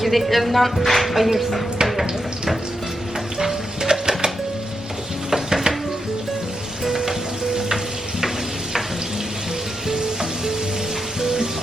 çekirdeklerinden ayırsın.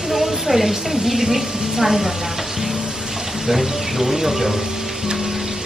Şimdi onu söylemiştim. Bir bir bir tane göndermiş. Demek ki kilomunu yok yani.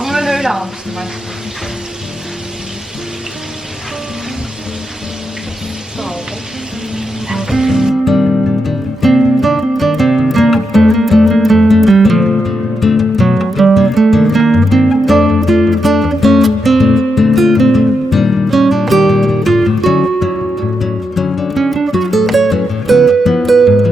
Ama ben öyle almıştım ben.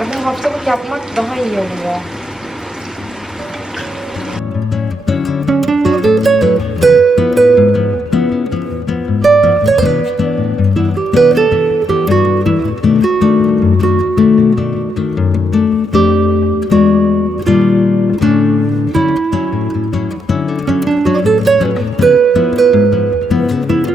Ya bu haftalık yapmak daha iyi oluyor.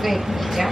Su ekleyeceğim.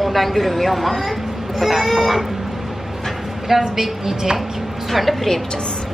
Oradan görünmüyor ama bu kadar falan. Biraz bekleyecek. Sonra da püre yapacağız.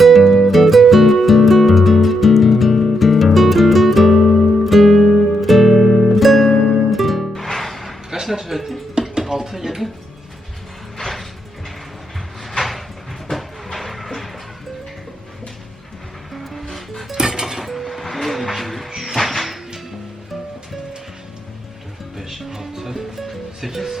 Sekiz.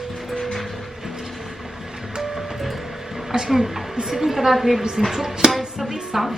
Aşkım istediğin kadar koyabilirsin. Çok çay sadıysan,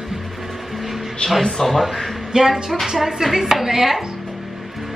Çay samak. yani çok çay sadıysan eğer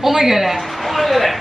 ona göre. Ona göre.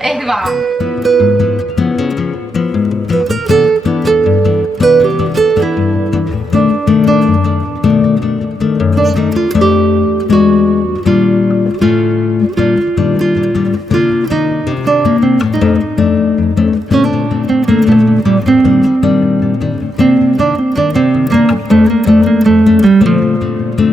Edva.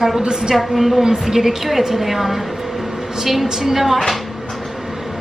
Çıkar. Oda sıcaklığında olması gerekiyor ya tereyağının. Şeyin içinde var.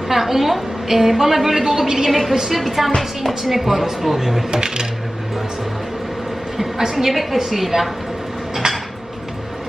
Ha, onu e, bana böyle dolu bir yemek kaşığı bir tane şeyin içine koy. Nasıl dolu yemek kaşığı verebilirim ben sana? Aşkım yemek kaşığıyla.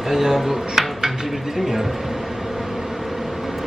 Yani bu şu an ince bir dilim ya.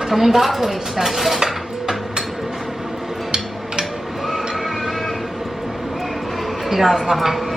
Tamam daha kolay işte. Biraz daha.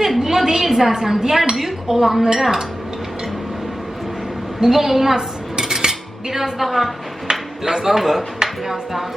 De buna değil zaten. Diğer büyük olanlara. Bu bol olmaz. Biraz daha. Biraz daha mı? Biraz daha.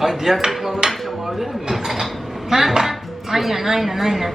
Ay diğer kakaoları işte mavileri mi diyorsun? Ha, ha. Aynen aynen aynen.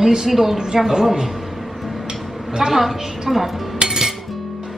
Onun için dolduracağım. Tamam mı? Bence Tamam. yeter. Tamam.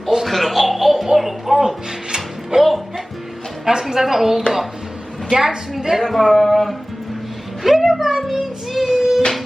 Ol karım, ol, ol, ol, ol. Ol. Aşkım zaten oldu. Gel şimdi. Merhaba. Merhaba anneciğim.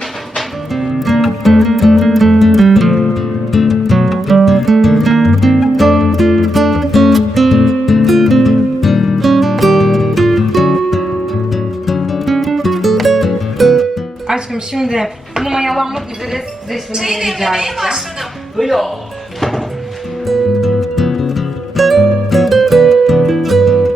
Aşkım şimdi bunu mayalanmak üzere size şunu Çayı rica demlemeye edeceğim. başladım. Buyur.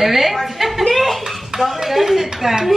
Evet. Evet. Daha gerçekten.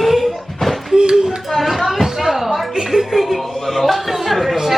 Sarılamış o.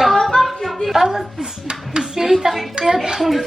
Aa bak Allah bir şey koymuş.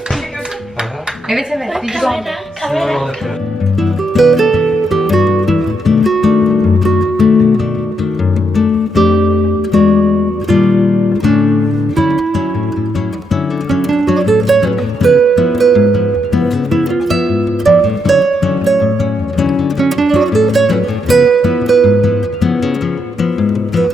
Evet evet. Kamera. Kamera.